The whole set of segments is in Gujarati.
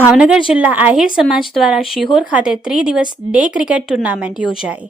ભાવનગર જિલ્લા આહિર સમાજ દ્વારા શિહોર ખાતે ત્રિદિવસ ડે ક્રિકેટ ટુર્નામેન્ટ યોજાઈ.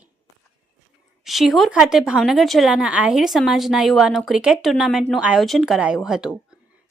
શિહોર ખાતે ભાવનગર જિલ્લાના આહિર સમાજના યુવાનો ક્રિકેટ ટુર્નામેન્ટનું આયોજન કરાયું હતું.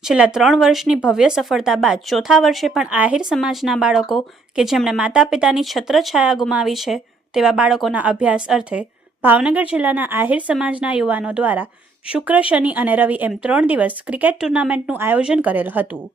છેલ્લા ત્રણ વર્ષની ભવ્ય સફળતા બાદ ચોથા વર્ષે પણ આહિર સમાજના બાળકો કે જેમણે માતા પિતાની છત્રછાયા ગુમાવી છે તેવા બાળકોના અભ્યાસ અર્થે ભાવનગર જિલ્લાના આહિર સમાજના યુવાનો દ્વારા શુક્ર, શનિ અને રવિ એમ ત્રણ દિવસ ક્રિકેટ ટુર્નામેન્ટનું આયોજન કરેલ હતું.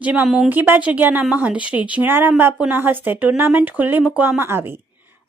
જેમાં મોંઘીબા જગ્યાના મહંત શ્રી ઝીણારામ બાપુના હસ્તે ટુર્નામેન્ટ ખુલ્લી મૂકવામાં આવી.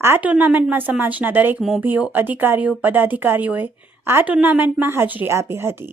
આ ટુર્નામેન્ટમાં સમાજના દરેક મોભીઓ, અધિકારીઓ, પદાધિકારીઓએ આ ટુર્નામેન્ટમાં હાજરી આપી હતી.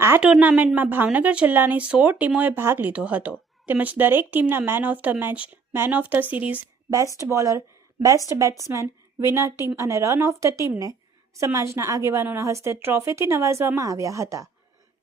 આ ટુર્નામેન્ટમાં ભાવનગર જિલ્લાની સોળ ટીમોએ ભાગ લીધો હતો. તેમજ દરેક ટીમના man of the match man of the series best bowler best batsman winner team અને રન ઓફ ધ ટીમને સમાજના આગેવાનોના હસ્તે ટ્રોફીથી નવાજવામાં આવ્યા હતા.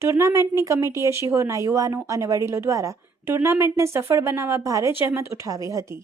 ટુર્નામેન્ટની કમિટીએ શિહોરના યુવાનો અને વડીલો દ્વારા ટુર્નામેન્ટને સફળ બનાવવા ભારે જહેમત ઉઠાવી હતી.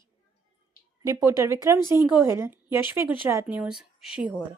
Reporter Vikramsinh Gohil, Yashvi Gujarat news, Sihor.